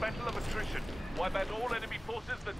battle of attrition. Wipe out all enemy forces that